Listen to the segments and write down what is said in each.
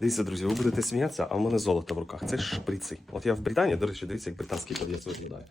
Дивіться, друзі, ви будете сміятися, а в мене золото в руках. Це шприци. От я в Британії, до речі, дивіться, як британський під'їзд виглядає.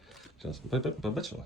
Зараз, побачили?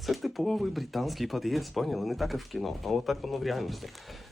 Це типовий британський під'їзд, поняли? Не так, як в кіно, а от так воно в реальності.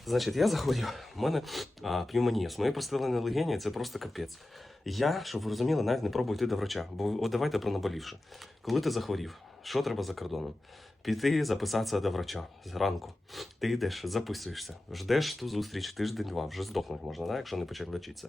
Значить, я захворів, у мене а, пневмонія. З моєю простреленої легені це просто капець. Я, щоб ви розуміли, навіть не пробую йти до врача, бо от давайте про наболівше. Коли ти захворів, що треба за кордоном? Піти записатися до врача зранку. Ти йдеш, записуєшся, ждеш ту зустріч тиждень-два, вже здохнути можна, да? якщо не почати лечитися.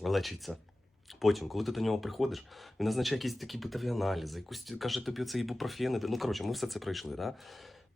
лечитися. Потім, коли ти до нього приходиш, він назначає якісь такі битові аналізи, якусь каже тобі це ібупрофени. Ну коротше, ми все це пройшли. Да?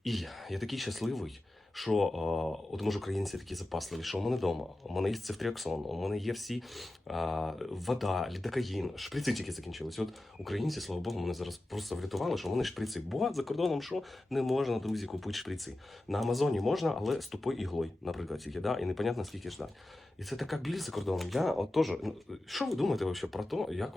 І я такий щасливий, що о, от може українці такі запасливі, що у мене вдома, у мене є цифтріаксон, у мене є всі а, вода, лідокаїн, шприци тільки закінчились. От українці, слава Богу, мене зараз просто врятували, що вони шприци. Бо за кордоном що не можна, друзі, купити шприци. На Амазоні можна, але з тупою іглою, наприклад, тільки, да? і непонятно скільки ждати. І це така біль за кордоном. Я от теж, ну, що ви думаєте вообще про те, як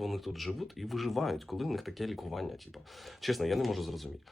вони тут живуть і виживають, коли в них таке лікування? Типу? Чесно, я не можу зрозуміти.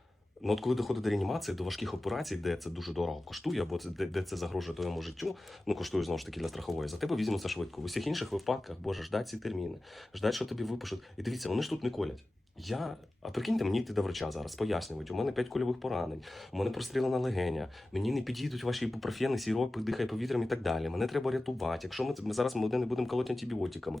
Ну, от коли доходить до реанімації, до важких операцій, де це дуже дорого коштує, або це де, де це загрожує твоєму життю, ну коштує знову ж таки для страхової. За тебе візьмуться швидко. В усіх інших випадках, боже, ждать ці терміни, ждать, що тобі випишуть. І дивіться, вони ж тут не колять. Я, а прикиньте, мені йти до врача зараз, пояснюють, у мене 5 кульових поранень, у мене прострілена легеня, мені не підійдуть ваші ібупрофени, сіропи, дихай повітрям і так далі. Мене треба рятувати. Якщо ми, ми зараз ми не будемо колоти антибіотиками,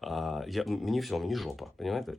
а, я, мені все, мені жопа. Понимаєте?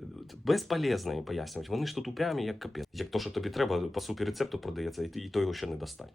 Безполезно їм пояснювати. Вони ж тут упрямі, як капець. Як то, що тобі треба, по супі рецепту продається, і, і то його ще не достать.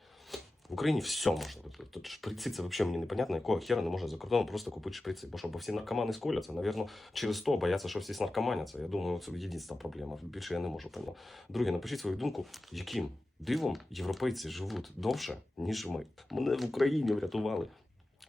В Україні все можна. Тут шприци це взагалі мені непонятно, якого хера не можна за кордоном просто купити шприци. Бо що, бо всі наркомани сколяться, навірно, через то бояться, що всі снаркоманяться. Я думаю, це єдина проблема. Більше я не можу поняти. Друге, напишіть свою думку, яким дивом європейці живуть довше, ніж ми. Мене в Україні врятували.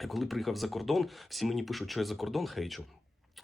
Я коли приїхав за кордон, всі мені пишуть, що я за кордон хейчу.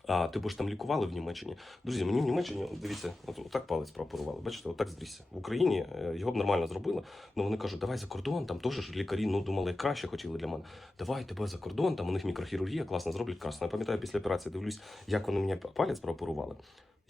А ти ж там лікували в Німеччині. Друзі, мені в Німеччині, дивіться, от, отак палець прооперували. Бачите, отак здрісся. В Україні е, його б нормально зробили. Ну вони кажуть, давай за кордон, там теж ж лікарі ну, думали, краще хотіли для мене. Давай тебе за кордон, там у них мікрохірургія, класно зроблять красно. Я пам'ятаю, після операції дивлюсь, як вони мені палець прооперували.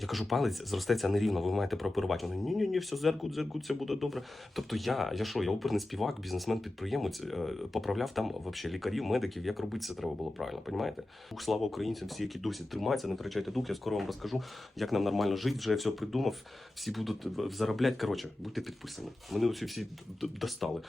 Я кажу, палець зростеться нерівно, ви маєте прооперувати. Вони ні, ні, ні, все зергут, зергут, все буде добре. Тобто я, я що, я оперний співак, бізнесмен, підприємець, е, поправляв там вообще лікарів, медиків, як робити це треба було правильно, понімаєте? Слава українцям, всі, які досі тримаються, не втрачайте дух. Я скоро вам розкажу, як нам нормально жити. Вже я все придумав, всі будуть заробляти. Коротше, будьте підписані. Мене усі всі достали.